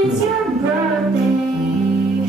it's your birthday.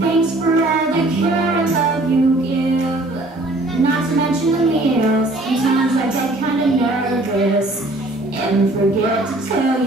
Thanks for all the care and love you give. Not to mention the meals. Sometimes I get kinda nervous and forget to tell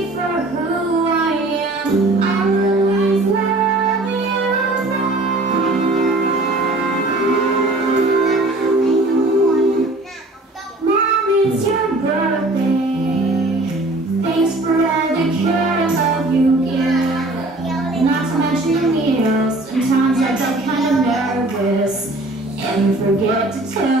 not to mention meals. Sometimes I get kind of nervous and forget to tell.